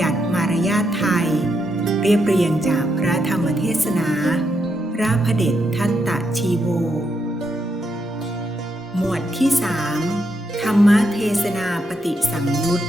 ยัตมารยาทไทย เรียบเรียงจากพระธรรมเทศนา พระพเดชทัตตะชีโว หมวดที่สามธรรมเทศนาปฏิสังยุต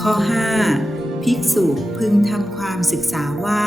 ข้อ 5 ภิกษุพึงทำความศึกษาว่า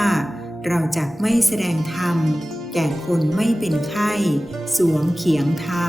เราจะไม่แสดงธรรม แก่คนไม่เป็นไข้ สวมเขียงเท้า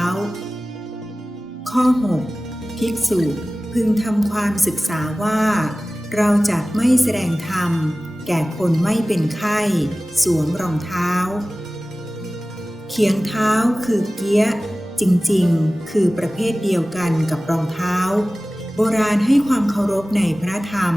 ข้อ 6 ภิกษุพึงทำความศึกษาว่า เราจะไม่แสดงธรรม แก่คนไม่เป็นไข้ สวมรองเท้า เขียงเท้าคือเกี้ย จริงๆ คือประเภทเดียวกันกับรองเท้า โบราณให้ความเคารพในพระธรรม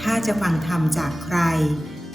ถ้าจะฟังธรรมจากใคร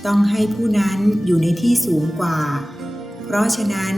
ต้องให้ผู้นั้นอยู่ในที่สูงกว่า เพราะฉะนั้น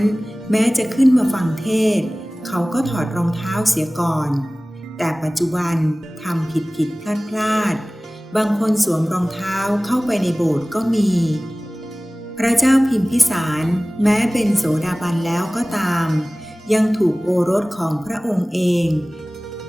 แม้จะขึ้นมาฟังเทศ เขาก็ถอดรองเท้าเสียก่อน แต่ปัจจุบันทำผิดผิดพลาดพลาด บางคนสวมรองเท้าเข้าไปในโบสถ์ก็มี พระเจ้าพิมพิสารแม้เป็นโสดาบันแล้วก็ตาม ยังถูกโอรสของพระองค์เอง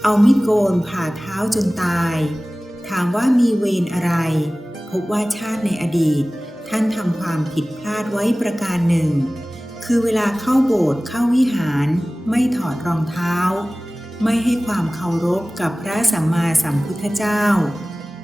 เอามิดโกนผ่าเท้าจนตาย ถามว่ามีเวรอะไร พบว่าชาติในอดีตท่านทำความผิดพลาดไว้ประการหนึ่ง คือเวลาเข้าโบสถ์เข้าวิหาร ไม่ถอดรองเท้า ไม่ให้ความเคารพกับพระสัมมาสัมพุทธเจ้า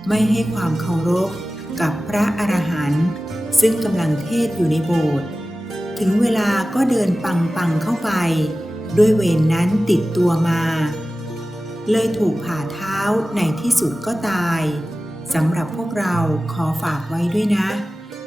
ไม่ให้ความเคารพกับพระอรหันต์ซึ่งกำลังเทศอยู่ในโบสถ์ถึงเวลาก็เดินปังปังเข้าไป ด้วยเวรนนั้นติดตัวมา เลยถูกผ่าเท้าในที่สุดก็ตายสำหรับพวกเราขอฝากไว้ด้วยนะ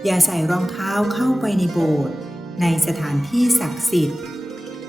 อย่าใส่รองเท้าเข้าไปในโบสถ์ ในสถานที่ศักดิ์สิทธิ์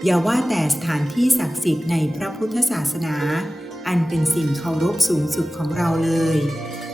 อย่าว่าแต่สถานที่ศักดิ์สิทธิ์ในพระพุทธศาสนา อันเป็นสิ่งเคารพสูงสุดของเราเลย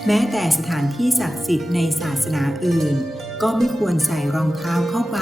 แม้แต่สถานที่ศักดิ์สิทธิ์ในศาสนาอื่น ก็ไม่ควรใส่รองเท้าเข้าไป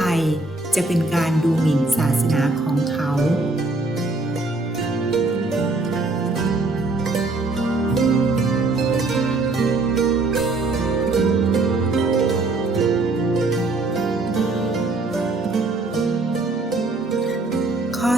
จะเป็นการดูหมิ่นศาสนาของเขา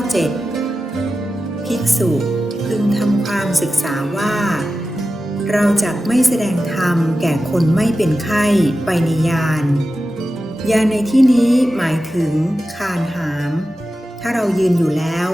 7 ภิกษุพึงทำความศึกษาว่า เราจะไม่แสดงธรรมแก่คนไม่เป็นไข้ไปในยานยานในที่นี้หมายถึงคานหาม ถ้าเรายืนอยู่แล้ว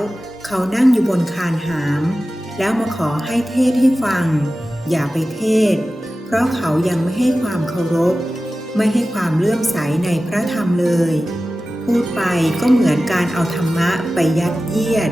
เขานั่งอยู่บนคานหาม แล้วมาขอให้เทศให้ฟัง อย่าไปเทศ เพราะเขายังไม่ให้ความเคารพ ไม่ให้ความเลื่อมใสในพระธรรมเลย พูดไปก็เหมือนการเอาธรรมะไปยัดเยียด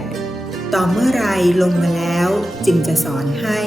ต่อเมื่อไรลงมาแล้วจึงจะสอนให้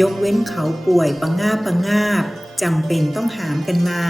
ยกเว้นเขาป่วยปังงาปังงาบจำเป็นต้องหามกันมา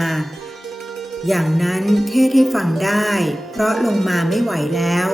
อย่างนั้นเทศให้ฟังได้ เพราะลงมาไม่ไหวแล้ว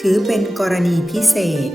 ถือเป็นกรณีพิเศษ